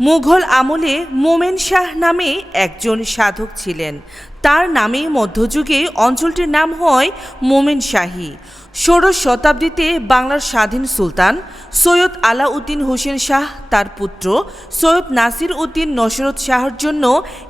মুঘল আমলে মোমেন শাহ নামে একজন সাধক ছিলেন। তার নামে মধ্যযুগে অঞ্চলটির নাম হয় মোমেন শাহী। ষোড়শ শতাব্দীতে বাংলার স্বাধীন সুলতান সৈয়দ আলাউদ্দিন হোসেন শাহ তার পুত্র, সৈয়দ নাসির উদ্দিন নসরত শাহর জন্য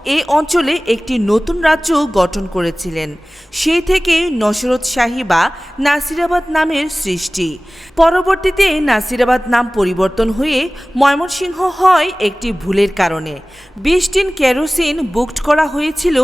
এই অঞ্চলে একটি নতুন রাজ্য গঠন করেছিলেন। সেই থেকে নসরত শাহী বা নাসিরাবাদ নামের সৃষ্টি। পরবর্তীতে নাসিরাবাদ নাম পরিবর্তন হয়ে ময়মনসিংহ হয় একটি ভুলের কারণে। বিশ টিন কেরোসিন বুকড করা হয়েছিল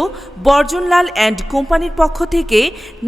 বর্জনলাল অ্যান্ড কোম্পানির পক্ষ থেকে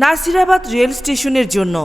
নাসিরাবাদ রেল স্টেশনের জন্য।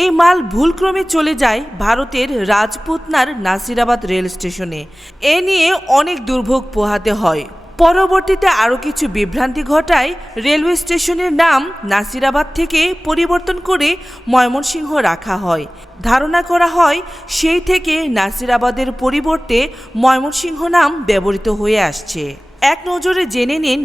এই মাল ভুলক্রমে চলে যায় ভারতের রাজপুতনার নাসিরাবাদ রেল স্টেশনে। এ নিয়ে অনেক দুর্ভোগ পোহাতে হয়। পরবর্তীতে আরও কিছু বিভ্রান্তি ঘটায় রেলওয়ে স্টেশনের নাম নাসিরাবাদ থেকে পরিবর্তন করে ময়মনসিংহ রাখা হয়। ধারণা করা হয় সেই থেকে নাসিরাবাদের পরিবর্তে ময়মনসিংহ নাম ব্যবহৃত হয়ে আসছে। এক নজরে জেনে নিন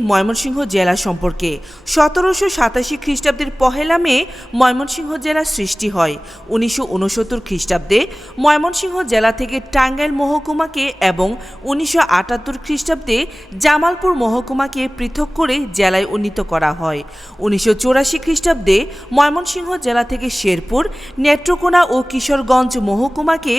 ময়মনসিংহ জেলা সম্পর্কে। সতেরোশো সাতাশি খ্রিস্টাব্দের পহেলা মে ময়মনসিংহ জেলার সৃষ্টি হয়। উনিশশো উনসত্তর খ্রিস্টাব্দে ময়মনসিংহ জেলা থেকে টাঙ্গাইল মহকুমাকে এবং উনিশশো আটাত্তর খ্রিস্টাব্দে জামালপুর মহকুমাকে পৃথক করে জেলায় উন্নীত করা হয়। উনিশশো চৌরাশি খ্রিস্টাব্দে ময়মনসিংহ জেলা থেকে শেরপুর, নেত্রকোনা ও কিশোরগঞ্জ মহকুমাকে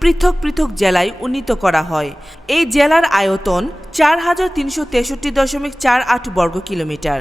পৃথক পৃথক জেলায় উন্নীত করা হয়। এই জেলার আয়তন চার হাজার তিনশো তেষট্টি দশমিক চার আট বর্গ কিলোমিটার।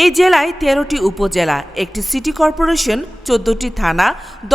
এই জেলায় তেরোটি উপজেলা, একটি সিটি কর্পোরেশন, চোদ্দটি থানা,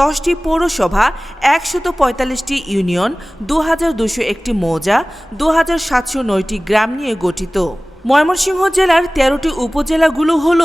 দশটি পৌরসভা, একশত পঁয়তাল্লিশটি ইউনিয়ন দু হাজার দুশো একটি মৌজা দু হাজার সাতশো নয়টি গ্রাম নিয়ে গঠিত। ময়মনসিংহ জেলার তেরোটি উপজেলাগুলো হল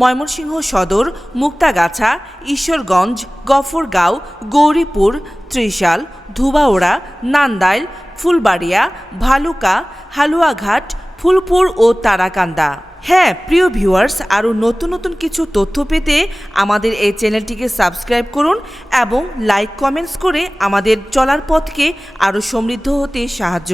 ময়মনসিংহ সদর, মুক্তাগাছা, ঈশ্বরগঞ্জ, গফরগাঁও, গৌরীপুর, ত্রিশাল ধুবাওড়া নান্দাইল, ফুলবাড়িয়া, ভালুকা, হালুয়াঘাট, ফুলপুর ও তারাকান্দা। হ্যাঁ প্রিয় ভিউয়ার্স, আরও নতুন নতুন কিছু তথ্য পেতে আমাদের এই চ্যানেলটিকে সাবস্ক্রাইব করুন এবং লাইক, কমেন্টস করে আমাদের চলার পথকে আরও সমৃদ্ধ হতে সাহায্য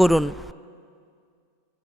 করুন।